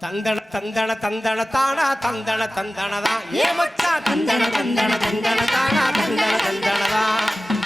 தந்தன தந்தன தந்தன தானா தந்தன தந்தனதா ஏமச்சா தந்தன தந்தன தந்தன தானா தந்தன தந்தனதா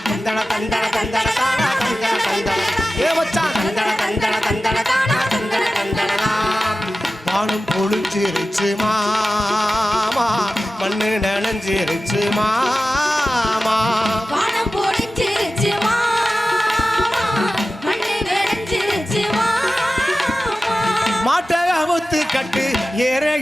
தந்தன தந்தன தந்தன தானா தந்தன தந்தன ஏமச்சா தந்தன தந்தன தந்தன தானா தந்தன தந்தனதா வானம் பொழிஞ்சிருச்சு மாமா மண்ணு நனைஞ்சிருச்சு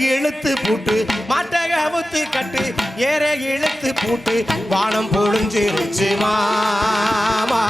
இழுத்து பூட்டு மாட்டை அவுத்து கட்டு ஏற இழுத்து பூட்டு வானம் பொழிஞ்சிருச்சு மாமா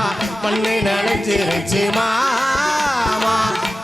மண்ணை நனைஞ்சிருச்சு மாமா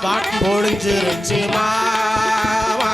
பாட்டு பொழிஞ்சிருச்சு மாமா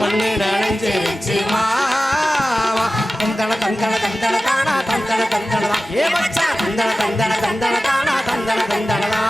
மண்ணை நனைஞ்சிருச்சு மாமா. தந்தன தந்தன தந்தன தானா தந்தன தந்தன ஏ மச்சா தந்தன தந்தன தந்தன தானா தந்தன தந்தனதா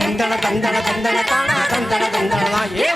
தந்தன தந்தன தந்தன தானா தந்தன தந்தனதா ஏ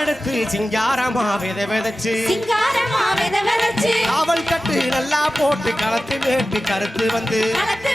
எடுத்து சிங்காரமா வித விதைச்சு. சிங்காரமா வித விதைச்சு, காவல் கட்டு நல்லா போட்டு களத்து வேட்டு கருத்து வந்து. களத்து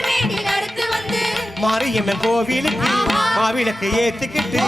மாரியம்மன் கோவிலுக்கு. மாவிளக்கு ஏத்துக்கிட்டு.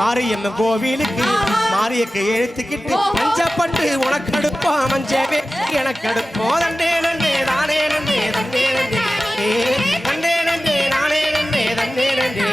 மாரியம்மன் கோவிலுக்கு. மாரியக்கு ஏத்துக்கிட்டு. ஓஹோ. மஞ்சப்பட்டு உனக்கு அடுப்பா மஞ்சவே எனக்கு அடுப்போ தண்டே நண்டே நானே நண்டே தண்டே. நண்டே நண்டே நானே நண்டே தண்டே நண்டே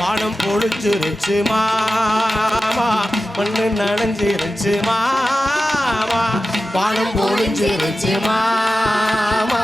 வானம் பொழிஞ்சிருச்சு மாமா. மண்ணு நனைஞ்சிருச்சு மாமா. வானம் பொழிஞ்சிருச்சு மாமா.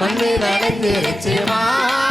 மண்ணு நனைஞ்சிருச்சு மாமா.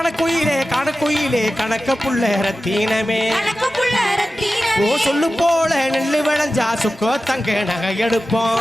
காணக்குயிலே காணக்குயிலே கணக்க புள்ள ரத்தீனமே ஓ சொல்லு போல நெல்லு விளைஞ்சா சுக்கோ தங்க நகை எடுப்போம்.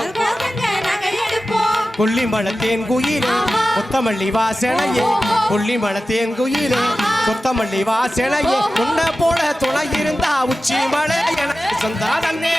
கொல்லிமலை தேன் குயிலே. கொத்தமல்லி வாசனையே. கொல்லிமலை தேன் குயிலே. கொத்தமல்லி வாசனையே. உன்னை போல துணை இருந்தா உச்சி மலை சொந்தா தன்னே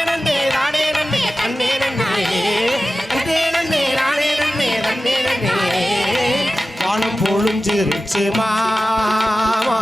பொழிஞ்சிருச்சு மாமா.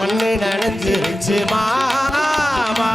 மண்ணு நனைஞ்சிருச்சு மாமா.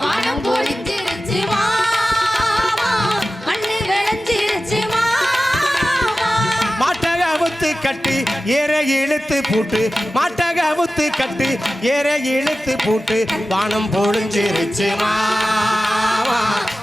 வானம் பொழிஞ்சிருச்சு மாமா, மண்ணு விளைஞ்சிருச்சு மாமா. மாட்டக அவுத்து கட்டு ஏற இழுத்து பூட்டு. மாட்டக அவுத்து கட்டு ஏற இழுத்து பூட்டு. வானம் பொழிஞ்சிருச்சு மாமா.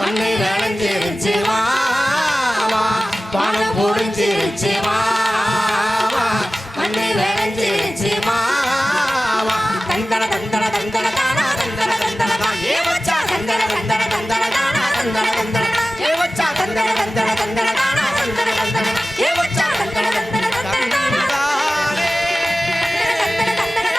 மண்ணு நனைஞ்சிருச்சு மாமா. வானம் பொழிஞ்சிருச்சு மாமா. மண்ணு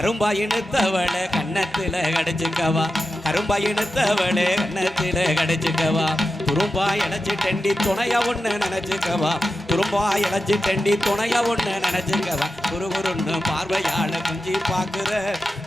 கரும்பா இழுத்தவளை கன்னத்துல கடிச்சுக்கவா. கரும்பா இழுத்தவளை கன்னத்துல கடிச்சுக்கவா. துரும்பா இழைச்சி டெண்டி துணையா ஒண்ணு நினைச்சுக்கவா. துரும்பா இழைச்சி டெண்டி துணையா ஒண்ணு நினைச்சுக்கவா. குருகுருன்னு பார்வையால குஞ்சி பாக்குற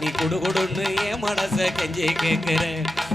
நீ குடுகுடுன்னு என் மனச கெஞ்சி கேக்குற.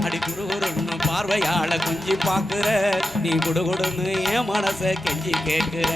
அடி குருகுருன்னு பார்வையால குஞ்சி பாக்குற நீ குடுகுடுன்னு என் மனச கெஞ்சி கேக்குற.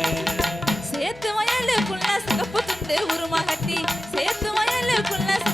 சேத்து வயலுக்குள்ள சிகப்பு துண்டு உருமகட்டி சேத்து வயல் சிகப்பு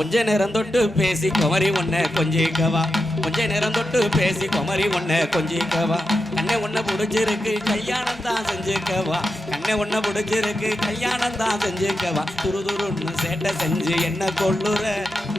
கொஞ்ச நேரம் தொட்டு பேசி குமரி ஒன்ன கொஞ்சிக்கவா. கொஞ்ச நேரம் தொட்டு பேசி குமரி ஒன்ன கொஞ்சிக்கவா. கண்ணை ஒன்ன பிடிச்சிருக்கு கல்யாணம் தான் செஞ்சுக்கவா. கண்ணை ஒன்ன பிடிச்சிருக்கு கல்யாணம் தான் செஞ்சுக்கவா. துரு துருன்னு சேட்டை செஞ்சு என்ன கொள்ளுற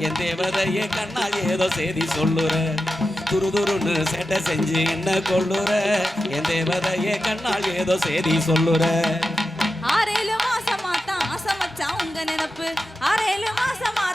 என் தேவதைய கண்ணால் ஏதோ செய்தி சொல்லுற. துரு துருன்னு சேட்டை செஞ்சு என்ன கொள்ளுற என் தேவதைய கண்ணால் ஏதோ செய்தி சொல்லுற. ஆறேழு மாசமா தான் ஆசமச்சா உங்க நினப்பு. ஆறேழு மாசமா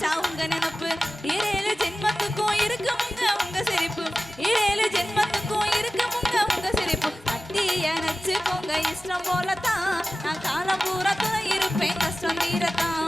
வச்சா உங்க நினப்பு. ஏழேழு ஜென்மத்துக்கும் இருக்குமுங்க உங்க சிரிப்பு. ஏழேழு ஜென்மத்துக்கும் இருக்குமுங்க உங்க சிரிப்பு. கட்டி எனச்சு போங்க இஷ்டம் போலத்தான். நான் காலம் பூரா இருப்பேன் கஷ்டம் தீரத்தான்.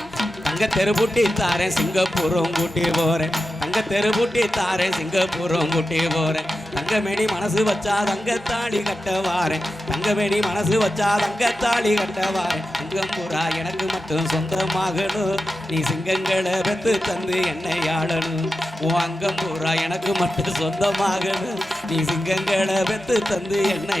தங்க தெருபுட்டி தாரேன் சிங்கப்பூரும் கூட்டி போறேன். தங்க தெருபுட்டி தாரேன் சிங்கப்பூரும் கூட்டி போறேன். தங்கமேனி மனசு வச்சா தங்கத்தாளி கட்ட வாரேன். தங்கமேனி மனசு வச்சா தங்கத்தாளி கட்ட வாரேன். சிங்கம்பூரா எனக்கு மட்டும் சொந்தமாகணும். நீ சிங்கங்களை வெத்து தந்து என்னை ஆளணும். உன் அங்கம் பூரா எனக்கு மட்டும் சொந்தமாகணும். நீ சிங்கங்களை வெத்து தந்து என்னை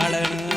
ஆளணும்.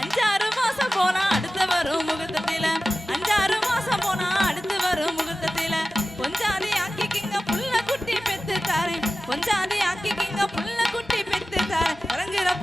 அஞ்சாறு மாசம் போனா அடுத்த வரும் முகூர்த்தத்தில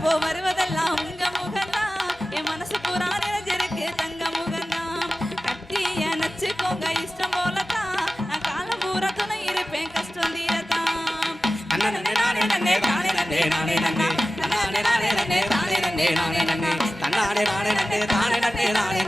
அப்போ வருவதெல்லாம் உங்க முகம்தான் என் மனசு பூரா நிறைஞ்சிருக்கு தங்க முகம்தான் கட்டி அணைச்சுக்கோங்க இஷ்டம் போலதான் நான் காலம் பூரா துணை இருப்பேன் கஷ்டம் தீரத்தான் நன்னே நானே நன்னே தானே நன்னே நானே நன்னே தன்னானே நானே நன்னே தானே நன்னே நானே நன்னே தன்னானே நானே நன்னே தானே நன்னே நானே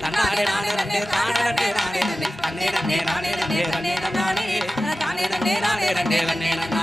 தன்னானே நானே நானே தன்னே நானே தானே நானே நானே நானே